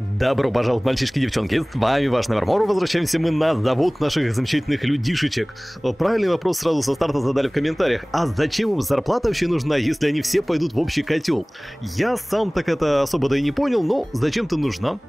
Добро пожаловать, мальчишки и девчонки, с вами ваш Невермор, возвращаемся мы на завод наших замечательных людишечек. Правильный вопрос сразу со старта задали в комментариях, а зачем им зарплата вообще нужна, если они все пойдут в общий котел? Я сам так это особо-то и не понял, но зачем-то нужна.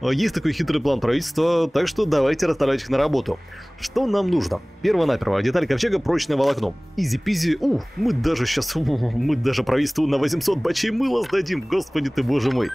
Есть такой хитрый план правительства, так что давайте расставлять их на работу. Что нам нужно? Перво-наперво, деталь ковчега прочное волокно. Изи-пизи, у, мы даже сейчас, мы даже правительству на 800 бачей мыла сдадим, господи ты боже мой.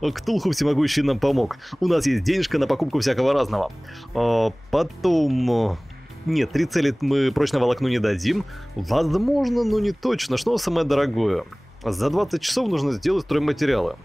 Ктулху всемогущий нам помог. У нас есть денежка на покупку всякого разного. А, потом... Нет, три цели мы прочно волокну не дадим. Возможно, но не точно. Что самое дорогое? За 20 часов нужно сделать стройматериалы.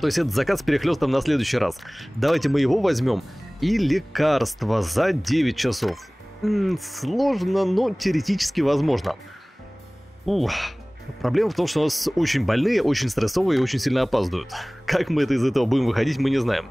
То есть это заказ перехлестом на следующий раз. Давайте мы его возьмем. И лекарства за 9 часов. М -м, сложно, но теоретически возможно. Ух. Проблема в том, что у нас очень больные, очень стрессовые и очень сильно опаздывают. Как мы это из этого будем выходить, мы не знаем.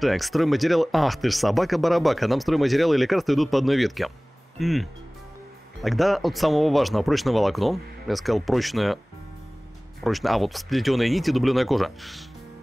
Так, стройматериалы... Ах ты ж, собака-барабака, нам стройматериалы и лекарства идут по одной ветке. М Тогда от самого важного, прочное волокно. Я сказал прочное... Прочное... А, вот сплетенные нити, дубленая кожа.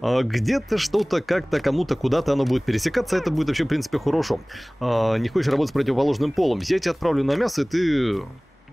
А, Где-то что-то, как-то, кому-то, куда-то оно будет пересекаться, это будет вообще, в принципе, хорошо. А, не хочешь работать с противоположным полом? Я тебя отправлю на мясо, и ты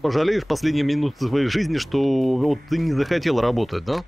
пожалеешь последние минуты своей жизни, что вот ты не захотел работать, да?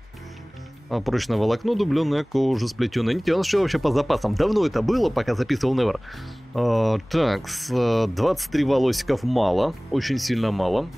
А прочное волокно, дубленная кожа, сплетенная нить. Он что вообще по запасам? Давно это было, пока записывал Never. А, так, с 23 волосиков мало, очень сильно мало.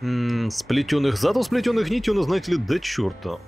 М -м, сплетенных, зато сплетенных нитей у нас, знаете ли, до черта.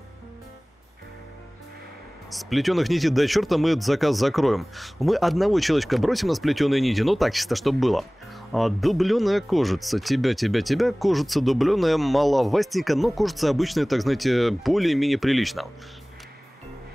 Сплетенных нитей до черта мы этот заказ закроем. Мы одного человечка бросим на сплетенные нити, ну так чисто, чтобы было. А, дубленая кожица. Тебя, тебя, тебя. Кожица дубленая, маловастенько, но кожица обычная, так знаете, более-менее прилично.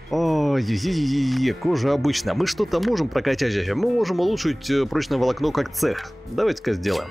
Ой, е -е -е кожа обычная. Мы что-то можем прокачать Мы можем улучшить э, прочное волокно как цех. Давайте-ка сделаем.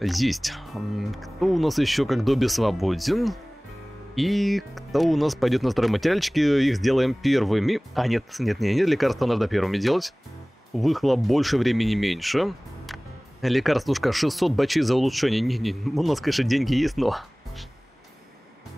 Есть. Кто у нас еще как доби свободен? И кто у нас пойдет на стройматериальчики, их сделаем первыми. А, нет, нет, нет, нет, лекарства надо первыми делать. Выхлоп больше, времени меньше. Лекарствушка 600 бачей за улучшение. Не-не, у нас, конечно, деньги есть, но...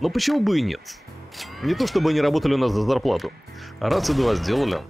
Но почему бы и нет? Не то, чтобы они работали у нас за зарплату. Раз и два сделали.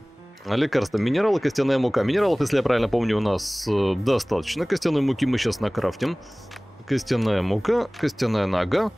Лекарства, минералы, костяная мука. Минералов, если я правильно помню, у нас э, достаточно. Костяной муки мы сейчас накрафтим. Костяная мука, костяная нога.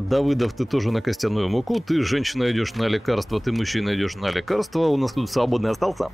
Давыдов, ты тоже на костяную муку. Ты, женщина, идешь на лекарство, ты, мужчина, идешь на лекарство. У нас тут свободный остался.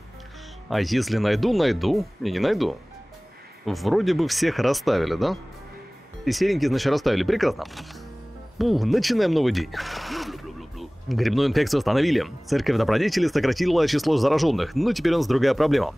А если найду, найду. Не, не найду. Вроде бы всех расставили, да? И серенькие, значит, расставили. Прекрасно. Ух, начинаем новый день. Грибную инфекцию остановили. Церковь добродетели сократила число зараженных, но теперь у нас другая проблема.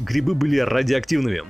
Грибы были радиоактивными.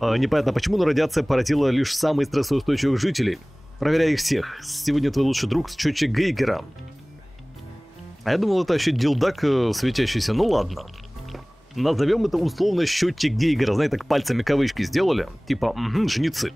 А, непонятно почему, но радиация поразила лишь самых стрессоустойчивых жителей. Проверяй их всех. Сегодня твой лучший друг счетчик Гейгера. А я думал, это вообще дилдак э, светящийся. Ну ладно. Назовем это условно счетчик Гейгера. Знаете, так пальцами кавычки сделали. Типа, угу, жнецы.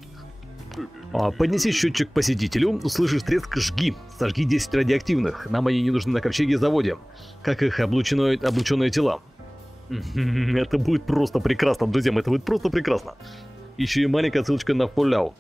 А, поднеси счетчик посетителю, услышишь треск «Жги». Сожги 10 радиоактивных. Нам они не нужны на ковчеге и заводе. Как их облученные, облученные тела. Это будет просто прекрасно, друзья это будет просто прекрасно. Еще и маленькая ссылочка на Fallout.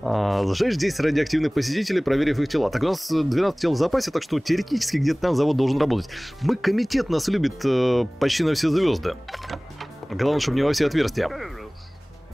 А, сжечь 10 радиоактивных посетителей, проверив их тела. Так у нас 12 тел в запасе, так что теоретически где-то там завод должен работать. Мы, комитет нас любит э, почти на все звезды. Главное, чтобы не во все отверстия.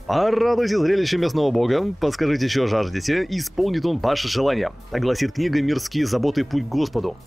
Порадуйте зрелище местного бога, подскажите, чего жаждете, исполнит он ваше желание. Огласит книга «Мирские заботы. Путь к Господу».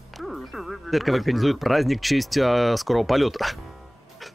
Церковь организует праздник в честь э, скорого полета.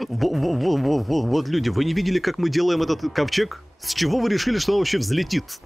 Вот, люди, вы не видели, как мы делаем этот ковчег? С чего вы решили, что он вообще взлетит?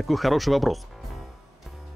Такой хороший вопрос.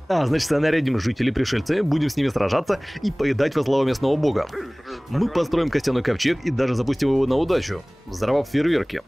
А, значит, нарядим жителей пришельцы, будем с ними сражаться и поедать во славу местного бога. Мы построим костяной ковчег и даже запустим его на удачу, взорвав фейерверки.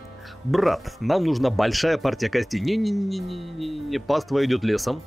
Брат, нам нужна большая партия костей. Не-не-не-не-не, паства идет лесом.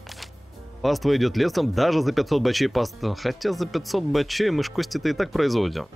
Паства идет лесом, даже за 500 бачей паста. Хотя за 500 бачей мы ж кости-то и так производим.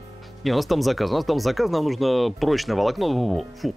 Не, у нас там заказ, у нас там заказ, нам нужно прочное волокно. Фу,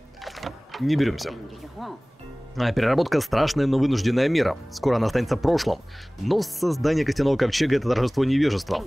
не беремся. А переработка страшная, но вынужденная мера. Скоро она останется прошлым. Но создание костяного ковчега это торжество невежества.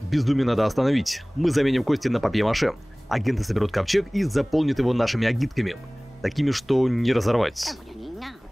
Безумие надо остановить. Мы заменим кости на папье-маше. Агенты соберут ковчег и заполнят его нашими агитками. Такими, что не разорвать.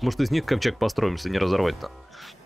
Может из них ковчег построим, если не разорвать-то.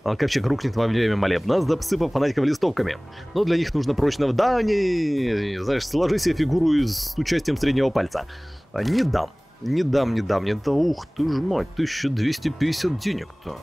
А ковчег рухнет во время молебна, засыпав фанатиков листовками. Но для них нужно прочно... Да, не... Знаешь, сложи себе фигуру с участием среднего пальца. А, не дам. Не дам, не дам, не дам. Ух ты ж мать, 1250 денег-то.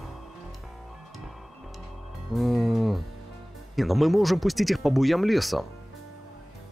Не, но мы можем пустить их по буям лесом.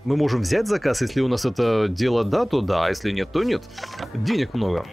Мы можем взять заказ, если у нас это дело да, то да, а если нет, то нет. Денег много.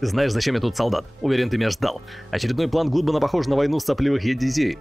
Знаешь, зачем я тут солдат? Уверен, ты меня ждал. Очередной план глубоко похож на войну сопливых едизей.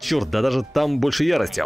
Черт, да даже там больше ярости.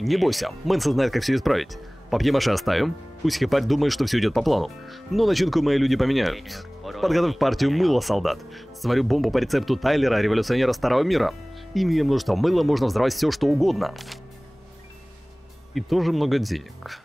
Не бойся, Мэнсон знает, как все исправить. Папье-маше оставим. Пусть Хипарь думает, что все идет по плану. Но начинку мои люди поменяют. Подготовь партию мыла, солдат. Сварю бомбу по рецепту Тайлера, революционера Старого Мира. Имея множество мыла, можно взорвать все, что угодно. И тоже много денег.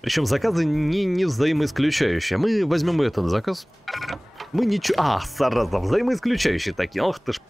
Причем заказы не, не взаимоисключающие. Мы возьмем этот заказ. Мы ничего... А, зараза, взаимоисключающие такие. Ох ты ж...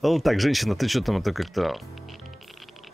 Ну, так, женщина, ты что там это как-то...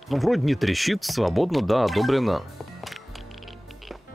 Ну, вроде не трещит, свободно, да, одобрено.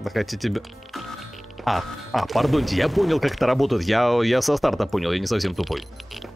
Да хотя тебе... А, а, пардоньте, я понял, как это работает. Я, я со старта понял, я не совсем тупой.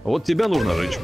Вот тебя нужно жечь.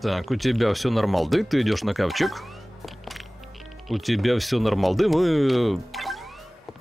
Так, у тебя все нормалды, ты идешь на ковчег. У тебя все нормалды, мы...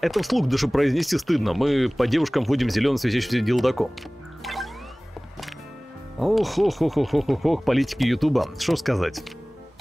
Это вслух даже произнести стыдно. Мы по девушкам вводим зеленым светящимся дилдаком. Ох, ох, ох, ох, ох, ох, ох, политики Ютуба. Что сказать?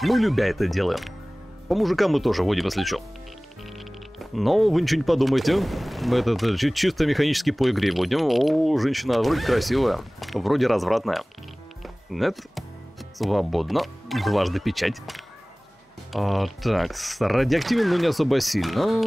Мы любя это делаем. По мужикам мы тоже водим, если что. Но вы ничего не подумайте. Мы это, это чисто механически по игре водим. О, женщина вроде красивая, вроде развратная. Нет, свободно. Дважды печать. А, так, радиоактивен, но не особо сильно.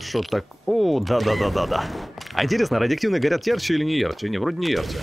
Что так? О, да-да-да-да-да. А интересно, радиоактивные горят ярче или не ярче? Не, вроде не ярче.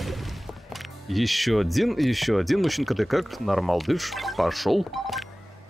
Еще один, еще один. Мужчинка, ты как? Нормал, дышь. Пошел.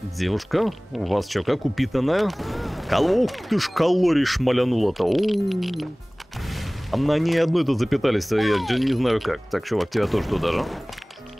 Девушка, у вас что, как упитанная? Кал... ты ж калорий шмалянула-то. А на ней одной-то запитались, а я не знаю как. Так, чувак, тебя тоже туда же.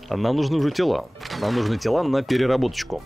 А нам нужны уже тела. Нам нужны тела на переработочку.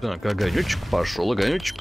Так, огонечек, пошел огонечек.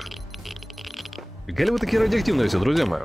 Гали вы такие радиоактивные все, друзья мои?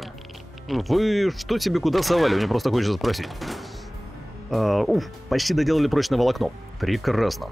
Вы что себе куда совали? Мне просто хочется спросить. А, уф, почти доделали прочное волокно. Прекрасно.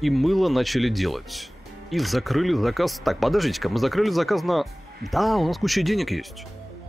И мыло начали делать. И закрыли заказ... Так, подождите-ка, мы закрыли заказ на... Да, у нас куча денег есть.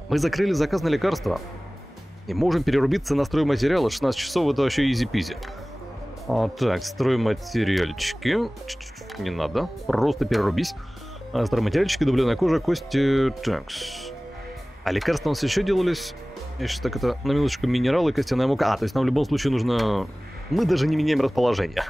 Мы закрыли заказ на лекарства. И можем перерубиться на стройматериалы. 16 часов это вообще изи-пизи. А, так, стройматериальчики. Не надо. Просто перерубись. А, стройматериальчики, дубленая кожа, кости. Такс. А лекарства у нас еще делались? Я сейчас так это, на минуточку, минералы, костяная мука. А, то есть нам в любом случае нужно... Мы даже не меняем расположение.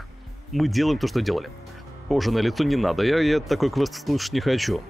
Мы делаем то, что делали. Кожа на лицо не надо, я, я такой квест слушать не хочу.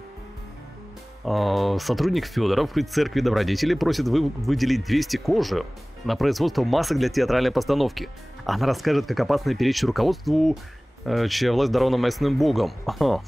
А, сотрудник Федоров при церкви добродетели просит вы, выделить 200 кожи на производство масок для театральной постановки. Она расскажет, как опасно перечь руководству, э, чья власть дарована местным богом. Ага.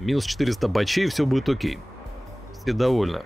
Минус 400 бачей, все будет окей. Все довольны.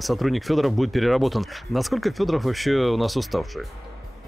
Сотрудник Федоров будет переработан. Насколько Федоров вообще у нас уставший?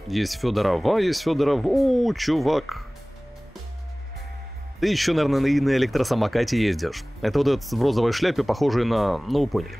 Есть Федорова, есть Федоров. О, чувак. Ты еще, наверное, и на электросамокате ездишь. Это вот этот в розовой шляпе, похожий на... Ну, вы поняли.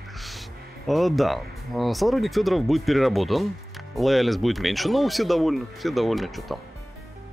А, да, а, сотрудник Федоров будет переработан, лояльность будет меньше, но все довольны, все довольны, что там.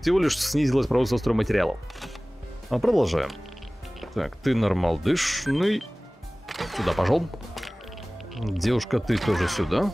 Всего лишь снизилось производство стройматериалов. А продолжаем. Так, ты нормалдышный. Сюда, пожал. Девушка, ты тоже сюда.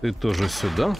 Ты тоже сюда.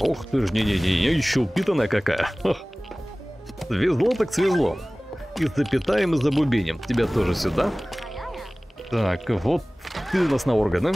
Ох ты ж, не-не-не, еще упитанная какая. Свезло так свезло. И запитаем, и забубенем. Тебя тоже сюда. Так, вот ты у нас на органы.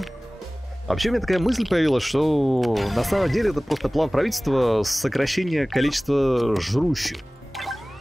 Вообще у меня такая мысль появилась, что на самом деле это просто план правительства сокращения количества жрущих.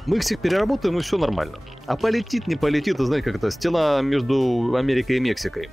Мы их всех переработаем, и все нормально. А полетит, не полетит, знаете, как это, стена между Америкой и Мексикой.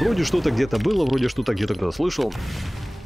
Вроде что-то где-то было, вроде что-то где-то кто-то слышал.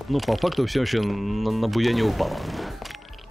Но по факту все вообще на, на буяне упало.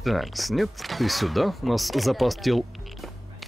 Так, нет, ты сюда. У нас запас тел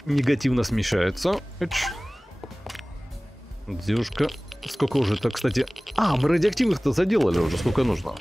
негативно смещается. Эч. Девушка. Сколько уже так, кстати... А, мы радиоактивных-то заделали уже, сколько нужно.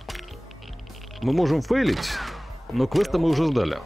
Мы можем фейлить, но квеста мы уже сдали.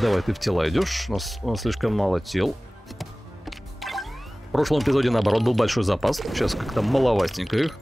Давай, ты в тела идешь. У нас, у нас слишком мало тел. В прошлом эпизоде, наоборот, был большой запас. Сейчас как-то маловастенько их.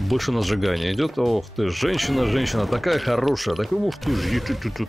Больше на сжигание идет. Ох ты, женщина, женщина, такая хорошая. Такой, ух ты, ты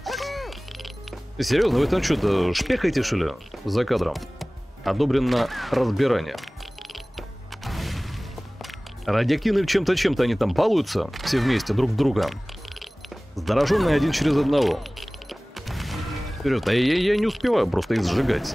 серьезно, вы там что-то шпехаете, что ли, за кадром? Одобрено разбирание. Радиоактивным чем-то, чем-то они там балуются, все вместе, друг друга. Зараженные один через одного. Вперед, а я, я не успеваю просто их сжигать.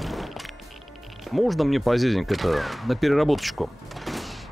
Можно мне позизенько это на переработочку?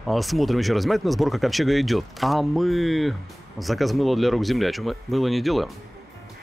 А, смотрим еще раз внимательно, сборка ковчега идет. А мы... Заказ мыла для рук земли, а что мы мыло не делаем?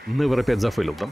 Невер опять зафейлил, да?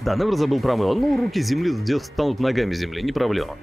Да, Невер забыл про мыло. Ну, руки земли станут ногами земли, не проблема.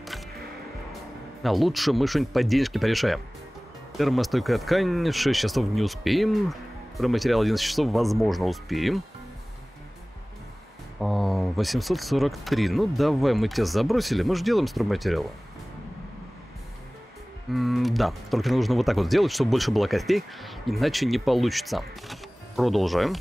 А лучше мы что-нибудь по денежке порешаем. Термостойкая ткань, 6 часов не успеем. Материал 11 часов, возможно, успеем. 843. А, ну, давай мы тебя забросили. Мы же делаем стройматериалы. Да, только нужно вот так вот сделать, чтобы больше было костей. Иначе не получится. Продолжаем.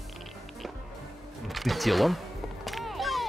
Ты тело.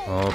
А.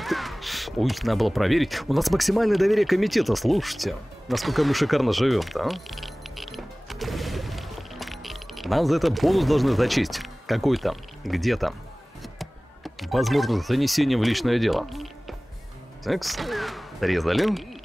Ой, надо было проверить. У нас максимальное доверие комитета, слушайте. Насколько мы шикарно живем, да? Нам за это бонус должны зачесть. Какой там? Возможно, занесение в личное дело. Так, резали.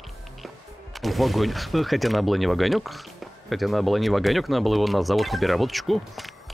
В огонь. Хотя она была не в огонек. Хотя она была не в огонек, надо было его на завод на переработочку.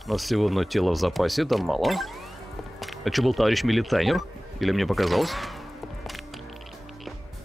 Нас всего одно тело в запасе, там мало. А что был товарищ милиционер? Или мне показалось?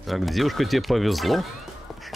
Так, девушка, тебе повезло.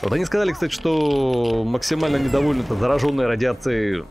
Вот они сказали, кстати, что максимально недовольны зараженной радиацией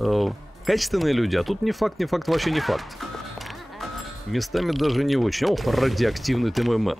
э, качественные люди, а тут не факт, не факт, вообще не факт. Местами даже не очень. Ох, радиоактивный ты мой мэн.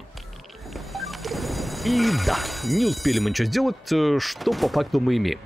И да, не успели мы ничего сделать, э, что по факту мы имеем.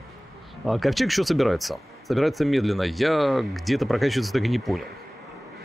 А ковчег еще собирается. Собирается медленно. Я где-то прокачиваться так и не понял.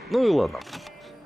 Ну и ладно.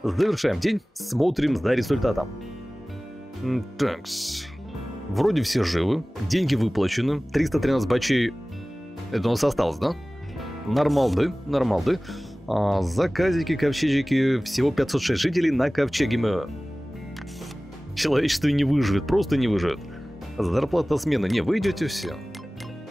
Завершаем день, смотрим за результатом. Такс. Вроде все живы, деньги выплачены, 313 бачей... Это у нас осталось, да? Нормалды, нормалды. А, заказики, ковчежики, всего 506 жителей на ковчеге мы... Человечество не выживет, просто не выживет. Зарплата смены, не, вы идете все.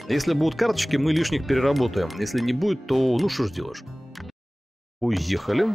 Если будут карточки, мы лишних переработаем. Если не будет, то ну что ж делаешь. Уехали.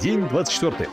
День 24.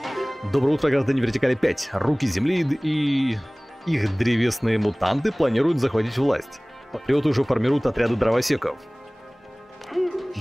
Доброе утро, граждане Вертикали 5. Руки земли и... Их древесные мутанты планируют захватить власть. Патриоты уже формируют отряды дровосеков.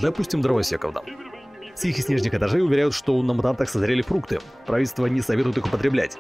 Допустим, дровосеков, да. Психи с нижних этажей уверяют, что на мутантах созрели фрукты. Правительство не советует их употреблять.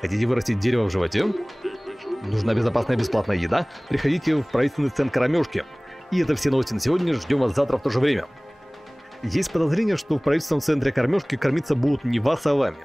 Хотите вырастить дерево в животе? Нужна безопасная бесплатная еда? Приходите в правительственный центр Карамешки. И это все новости на сегодня. Ждем вас завтра в то же время. Есть подозрение, что в правительственном центре кормежки кормиться будут не вас, а вами.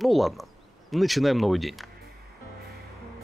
Ну ладно, начинаем новый день.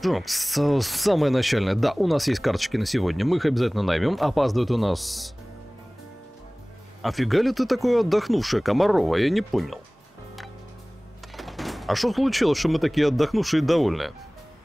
Так, самое начальное. Да, у нас есть карточки на сегодня, мы их обязательно наймем. Опаздывает у нас... Офига ли ты такое отдохнувшая, Комарова? Я не понял. А что случилось, что мы такие отдохнувшие и довольные?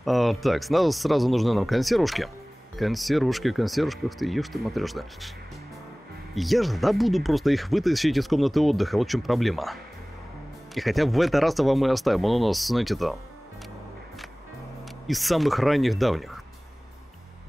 А, так, сразу, сразу нужны нам консервушки. Консервушки, консервушки, ты, ешь ты, да. Я же забуду просто их вытащить из комнаты отдыха, вот в чем проблема. И хотя в это раз вам и оставим, он у нас, знаете-то, из самых ранних давних.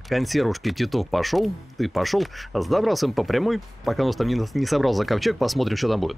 Консервушки Титов пошел, ты пошел, забрался по прямой, пока нас там не, не собрал за ковчег, посмотрим, что там будет.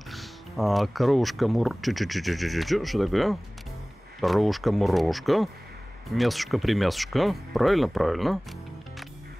А, коровушка мур... Чу-чу-чу-чу-чу-чу, что такое? Коровушка-муровушка. Мясушка-примясушка. Правильно, правильно.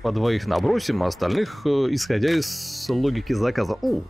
По двоих набросим, а остальных, э, исходя из логики заказа. У!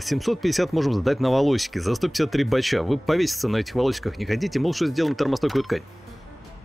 750 а, можем задать на волосики за 153 бача. Вы повеситься на этих волосиках не хотите, мы лучше сделаем термостойкую ткань.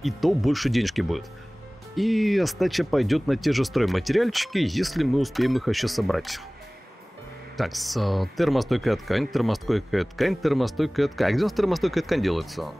И то больше денежки будет. И остача пойдет на те же стройматериальчики, если мы успеем их еще собрать. Так, с, э, термостойкая ткань, термостойкая ткань, термостойкая ткань. А где у нас термостойкая ткань делается?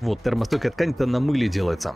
Вот, термостойкая ткань это на мыле делается.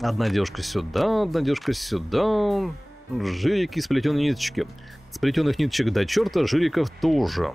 Одна девушка сюда, одна девушка сюда. Жирики, сплетенные ниточки. Сплетенных ниточек до черта, жириков тоже.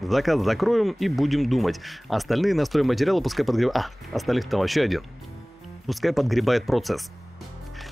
Заказ закроем и будем думать. Остальные настроим материалы пускай подгребают... А, остальных там вообще один. Пускай подгребает процесс.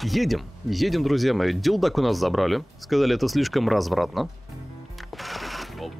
Едем, едем, друзья мои. Дилдак у нас забрали. Сказали, это слишком развратно.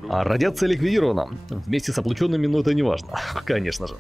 А радиация ликвидирована. Вместе с облученными, но это не важно. Конечно же.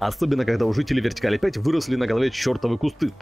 Особенно, когда у жителей вертикали 5 выросли на голове чертовы кусты.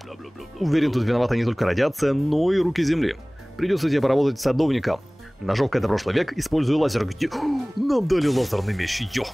Уверен, тут виновата не только радиация, но и руки земли. Придется тебе поработать садовником. Ножовка это прошлый век, использую лазер. Где... Нам дали лазерный меч, ё!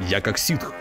Я как ситх.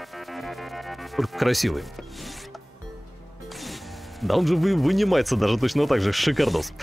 Только красивый. Да он же вы, вынимается даже точно так же, шикардос.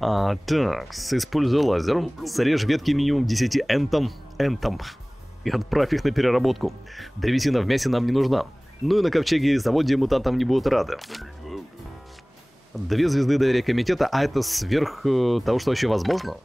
А, так, используй лазер. Срежь ветки минимум 10 энтом. Энтом. И отправь их на переработку. Древесина в мясе нам не нужна. Ну и на ковчеге заводе мутантам не будут рады. Две звезды доверия комитета, а это сверх э, того, что вообще возможно.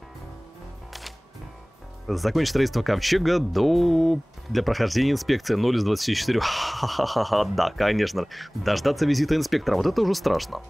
Закончить строительство ковчега до... для прохождения инспекции 0 из 24. Ха-ха-ха, да, конечно. Дождаться визита инспектора, вот это уже страшно.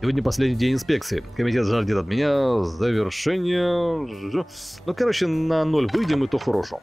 Сегодня последний день инспекции. Комитет жаждет от меня завершение... Ну, короче, на ноль выйдем, и то хорошо.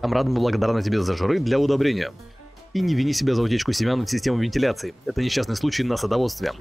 Амрад, мы благодарны тебе за жиры для удобрения. И не вини себя за утечку семян в систему вентиляции. Это несчастный случай на садоводстве.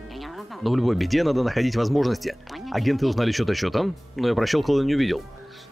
Но в любой беде надо находить возможности. Агенты узнали что-то что-то, но я прощелкал и не увидел.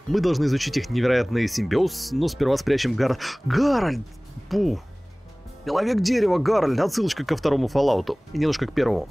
Мы должны изучить их невероятный симбиоз, но сперва спрячем Гар... Гарольд! Пу! Человек дерева, Гарольд, отсылочка ко второму Фоллауту. И немножко к первому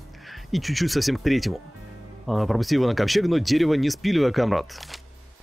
и чуть-чуть совсем к третьему. А, пропусти его на ковчег, но дерево не спиливай, комрад.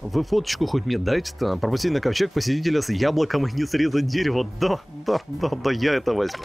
Вы фоточку хоть мне дайте-то. Пропусти на ковчег посетителя с яблоком и не срезать дерево. Да, да, да, да, я это возьму.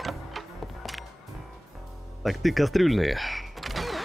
Так, ты кастрюльный.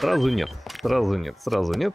Сразу нет, сразу нет, сразу нет.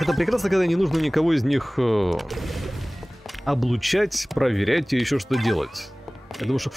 Это прекрасно, когда не нужно никого из них э, облучать, проверять и еще что делать. Я думаю, что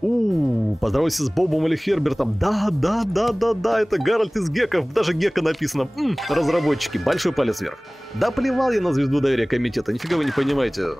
у, поздоровайся с Бобом или Хербертом. Да, да, да, да, да, это Гарольд из Геков. Даже Гека написано. М, разработчики, большой палец вверх. Да плевал я на звезду доверия комитета. Нифига вы не понимаете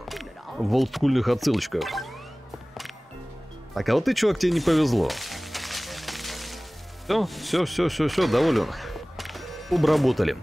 в олдскульных отсылочках. Так, а вот ты, чувак, тебе не повезло. Все, все, все, все, все, доволен. Обработали.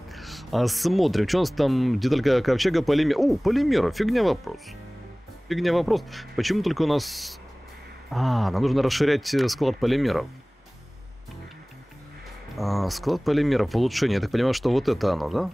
А смотрим, что у нас там деталька ковчега полимер. О, полимера, фигня вопрос. Фигня вопрос. Почему только у нас а, нам нужно расширять э, склад полимеров. А, склад полимеров, улучшение. Я так понимаю, что вот это оно, да?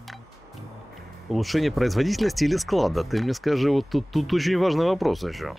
Улучшение производительности или склада? Ты мне скажи, вот тут, тут очень важный вопрос еще.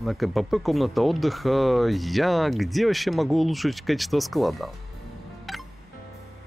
На КПП, комната отдыха. Я где вообще могу улучшить качество склада?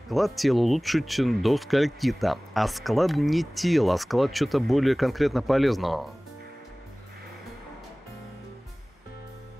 Склад тела улучшить до скольки-то. А склад не тело, а склад что-то более конкретно полезного.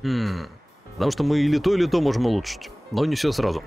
Хм. Потому что мы или то, или то можем улучшить. Но не все сразу.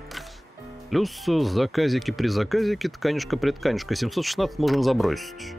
Плюс заказики при заказике, тканюшка при тканюшка. 716 можем забросить.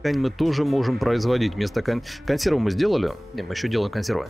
Ткань мы тоже можем производить. Вместо кон... консервы мы сделали? Не, мы еще делаем консервы.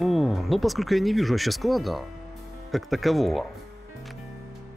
Ну, поскольку я не вижу вообще склада, как такового.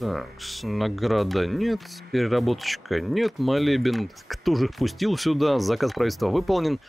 Так, награда нет, переработочка нет, молебен. Кто же их пустил сюда? Заказ правительства выполнен.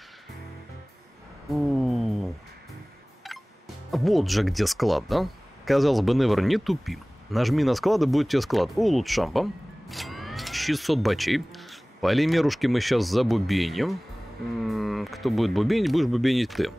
Вот же где склад, да? Казалось бы, Невер, не тупи. Нажми на склад и будет тебе склад. Улут шампа. 600 бачей. Полимерушки мы сейчас забубеним. Кто будет бубенить, будешь бубенить ты.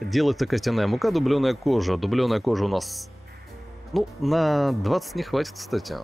Делается костяная мука, дубленая кожа. Дубленая кожа у нас... Ну, на 20 не хватит, кстати.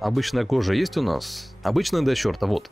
Обычная кожа есть у нас? Обычная до черта, вот.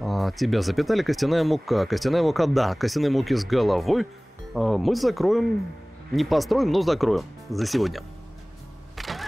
А, тебя запитали костяная мука. Костяная мука, да, костяные муки с головой. А, мы закроем, не построим, но закроем за сегодня.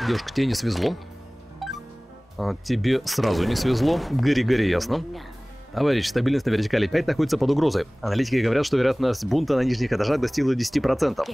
Девушка, тебе не свезло. А, тебе сразу не свезло. Гори-гори, ясно. Товарищ, стабильность на вертикали 5 находится под угрозой. Аналитики говорят, что вероятность бунта на нижних этажах достигла 10%.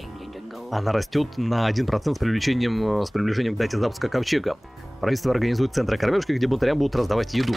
Она растет на 1% с привлечением, с приближением к дате запуска ковчега. Правительство организует центры кормежки, где бунтарям будут раздавать еду.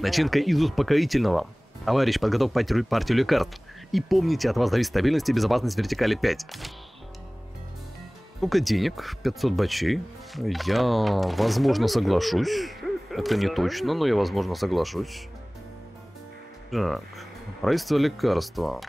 Начинка из успокоительного. Товарищ, подготовь партию, партию лекарств. И помните, от вас зависит стабильность и безопасность вертикали 5. Сколько денег? 500 бачей. Я, возможно, соглашусь. Это не точно, но я, возможно, соглашусь. Так, правительство лекарства.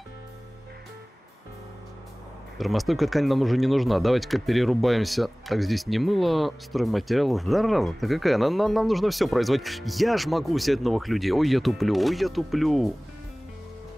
Термостойкая ткань нам уже не нужна. Давайте-ка перерубаемся. Так, здесь не мыло, стройматериал. Зараза-то какая? Нам, нам, нам нужно все производить. Я ж могу взять новых людей. Ой, я туплю, ой, я туплю.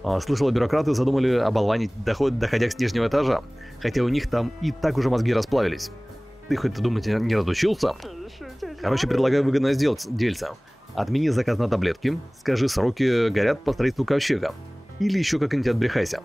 А, слышала, бюрократы задумали оболванить доход, доходя с нижнего этажа. Хотя у них там и так уже мозги расплавились. Ты хоть думаете, не разучился? Короче, предлагаю выгодное сделать, дельца. Отмени заказ на таблетки, скажи, сроки горят по строительству ковчега. Или еще как-нибудь отбрехайся.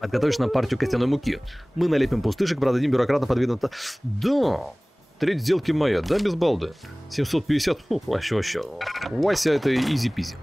Подготовишь нам партию костяной муки. Мы налепим пустышек, продадим бюрократам под видом... Да, треть сделки моя, да, без балды? 750, фу, вообще, вообще. Вася, это изи-пизи.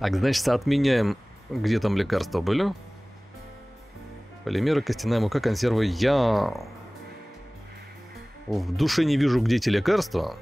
Так, значит, отменяем... Где там лекарства были? Полимеры, костяная мука, консервы. Я... В душе не вижу, где эти лекарства.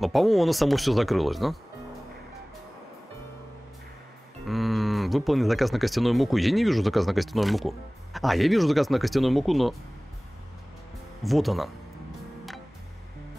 Но, по-моему, оно само все закрылось, да? М -м, выполни заказ на костяную муку. Я не вижу заказ на костяную муку. А, я вижу заказ на костяную муку, но... Вот она.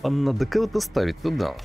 А надо кого-то ставить туда.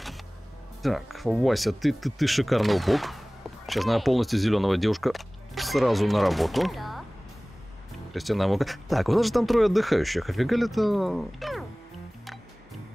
Так, Вася, ты, ты, ты шикарный убок. Сейчас надо полностью зеленого девушка сразу на работу. Костяная мука. Так, у нас же там трое отдыхающих. Офига ли это...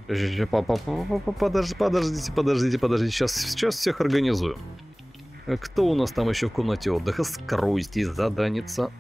Подождите, подождите, подождите, подождите. Сейчас, сейчас всех организую. Кто у нас там еще в комнате отдыха? Скройтесь, заданица.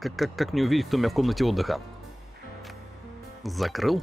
Как, как, как мне увидеть, кто у меня в комнате отдыха? Закрыл?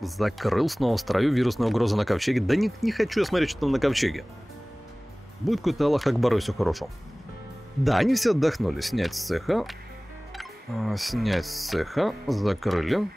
Закрыл, снова строю вирусная угроза на ковчеге. Да не, не хочу я смотреть, что там на ковчеге. Будет какой-то Аллах Акбар, все хорошо. Да, они все отдохнули. Снять с цеха. А, снять с цеха. Закрыли.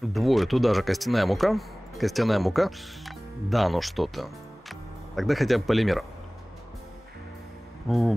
Двое туда же костяная мука. Костяная мука. Да, ну что-то. Тогда хотя бы полимера.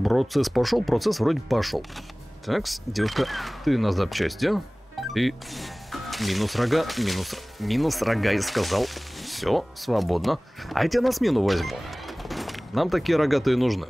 Процесс пошел, процесс вроде пошел. Так, девушка, ты на запчасти. И минус рога, минус, минус рога, я сказал. Все, свободно. А я тебя на смену возьму. Нам такие рогатые нужны.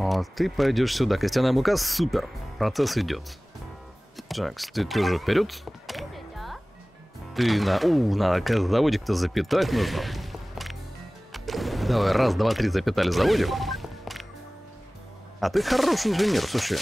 А, ты пойдешь сюда. Костяная мука, супер. Процесс идет. Так, ты тоже вперед. Ты на... У, надо заводик-то запитать нужно. Давай, раз, два, три запитали заводик. А ты хороший инженер, слушай.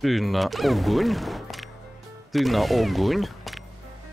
Ты на огонь. Ты на огонь.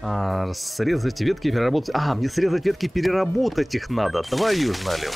А, срезать ветки переработать... А, мне срезать ветки переработать их надо. Твою ж налево.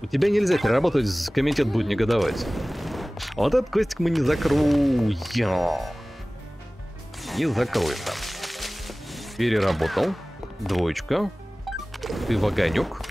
У тебя нельзя переработать, комитет будет негодовать. Вот этот квестик мы не закроем. Не закроем там. Переработал. Двоечка. Ты вагонек.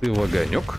Ты вагонек.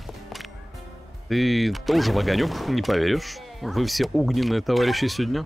Ты тоже вагонек, не поверишь. Вы все огненные товарищи сегодня.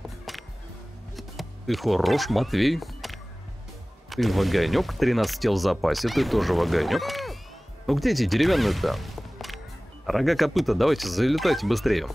Ты хорош, Матвей. Ты вагонек, 13 тел в запасе, ты тоже вагонек. Ну где эти деревянные-то? Рога копыта, давайте залетайте быстрее.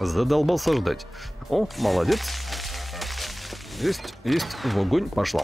Задолбался ждать. О, молодец. Есть, есть, в огонь пошла.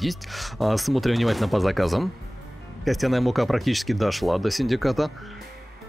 Есть. А, смотрим внимательно по заказам. Костяная мука практически дошла до синдиката.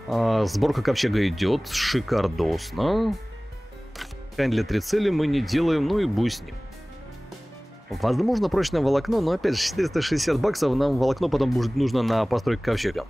А, сборка ковчега идет, шикардосно. Ткань для три цели мы не делаем, ну и буй с ним. Возможно, прочное волокно, но опять же 460 баксов нам волокно потом будет нужно на постройку ковчега.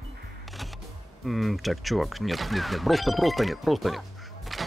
М -м, так, чувак, нет, нет, нет, просто, просто нет, просто нет.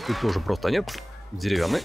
Ты тоже просто нет. Деревянный.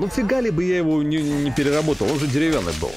Ну фига ли бы я его не, не переработал, он же деревянный был.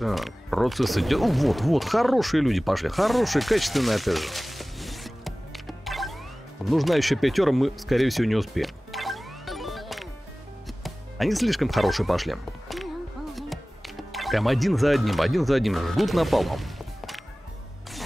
Так, процесс идет. Вот, вот, хорошие люди пошли, хорошие, качественные опять же. Нужна еще пятера, мы, скорее всего, не успеем. Они слишком хорошие пошли. Прям один за одним, один за одним. Жгут напалмом.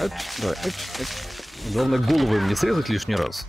Эч, давай, эч, эч. Главное, голову им не срезать лишний раз.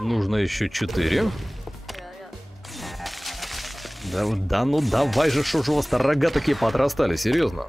Нужно еще 4. Да, да ну давай же, что же у вас рога такие подрастали, серьезно.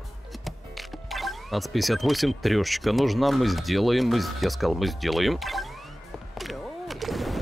1558, трешечка нужна, мы сделаем, мы, я сказал, мы сделаем.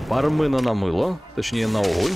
Бармена на мыло, точнее на огонь.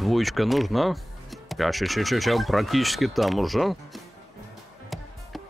Двоечка нужна. Сейчас, сейчас, сейчас, практически там уже.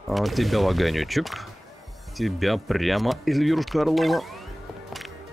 А, тебя вагонючек. Тебя прямо, Эльвирушка Орлова.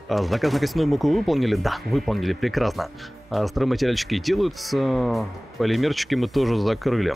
А, заказ на костяную муку выполнили? Да, выполнили, прекрасно. А стройматериальчики делаются, полимерчики мы тоже закрыли.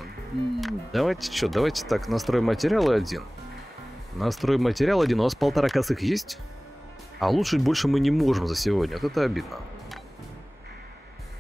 Давайте что, давайте так, настрой материалы один. Настрой материал один, у нас полтора косых есть? А улучшить больше мы не можем за сегодня, вот это обидно.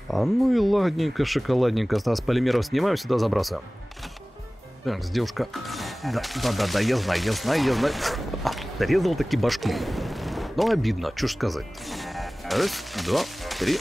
А ну и ладненько, шоколадненько, с полимеров снимаем, сюда забрасываем. Так, девушка... Да, да, да, я знаю, я знаю, я знаю. А, зарезал таки башку. Но обидно, что ж сказать. Раз, два, три.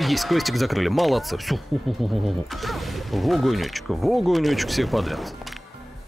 Есть, квестик закрыли, молодцы. Все. В огонечек, в огонечек всех подряд.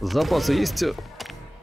Запасы есть.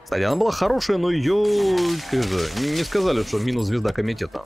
Кстати, она была хорошая, но ее не сказали, что минус звезда комитета.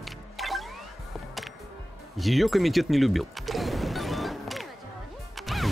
Ее комитет не любил.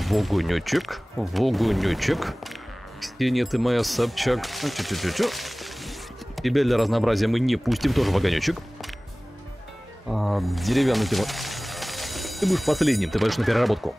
Вогунечек, вогунечек. Ксения, ты моя Собчак. Чу -чу -чу. Тебя для разнообразия мы не пустим, тоже вагонечек. А, деревянный ты... Ты будешь последним, ты пойдешь на переработку.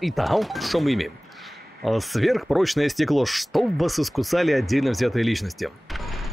Итак, что мы имеем? А, сверхпрочное стекло. Что вас искусали отдельно взятые личности?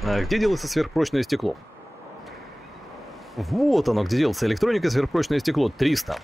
А где делается сверхпрочное стекло? Вот оно, где делается электроника, сверхпрочное стекло. 300.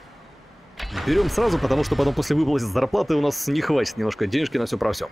Берем сразу, потому что потом после выплаты зарплаты у нас не хватит немножко денежки на все про все.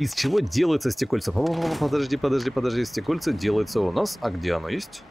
Из чего делается стекольце? Подожди, подожди, подожди. Стекольце делается у нас. А где оно есть?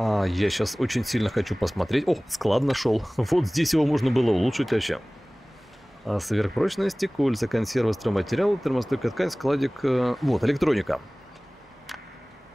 А, я сейчас очень сильно хочу посмотреть. О, склад нашел. Вот здесь его можно было улучшить вообще. А, сверхпрочное стекольце, консервы, стройматериалы, термостойкая ткань, складик... Э, вот, электроника.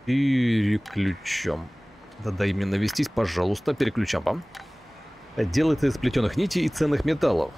Переключам. Да-да, именно вестись, пожалуйста, переключам вам. Делается из плетеных нитей и ценных металлов.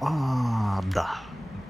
А, да.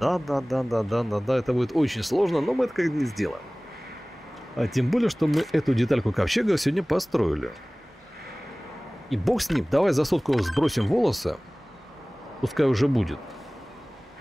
Да-да-да-да-да-да-да, это будет очень сложно, но мы это как-нибудь сделаем. А тем более, что мы эту детальку ковчега сегодня построили. И бог с ним, давай за сотку сбросим волосы. Пускай уже будет.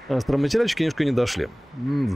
Астроматериальчики немножко не дошли.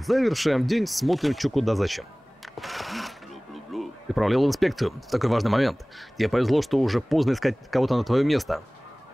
Завершаем день, смотрим, что куда зачем. Ты провалил инспекцию такой важный момент. Тебе повезло, что уже поздно искать кого-то на твое место.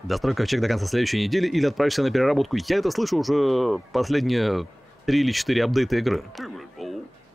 Дострой ковчег до конца следующей недели или отправишься на переработку. Я это слышу уже последние 3 или 4 апдейта игры.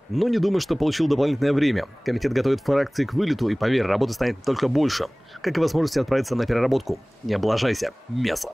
Но не думай, что получил дополнительное время. Комитет готовит фракции к вылету, и поверь, работы станет только больше. Как и возможности отправиться на переработку. Не облажайся, мясо.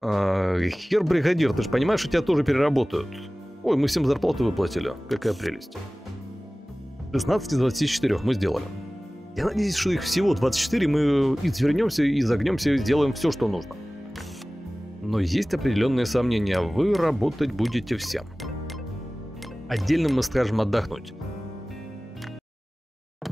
А, хер бригадир, ты же понимаешь, что тебя тоже переработают. Ой, мы всем зарплату выплатили. Какая прелесть. 16 из 24 мы сделали. Я надеюсь, что их всего 24, мы извернемся, изогнемся и сделаем все, что нужно. Но есть определенные сомнения, вы работать будете всем. Отдельно мы скажем отдохнуть.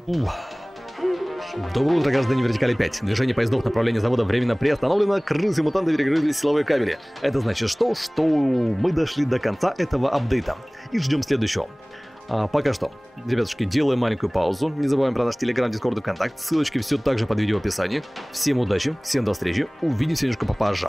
Ух. Доброе утро, граждане Вертикали 5. Движение поездов направления завода временно приостановлено. Крысы мутанты перегрызли силовые кабели. Это значит что? Что мы дошли до конца этого апдейта. И ждем следующего. А, пока что, ребятушки, делаем маленькую паузу. Не забываем про наш телеграм, дискорд и контакт. Ссылочки все так же под видео в описании. Всем удачи, всем до встречи. Увидимся немножко попозже.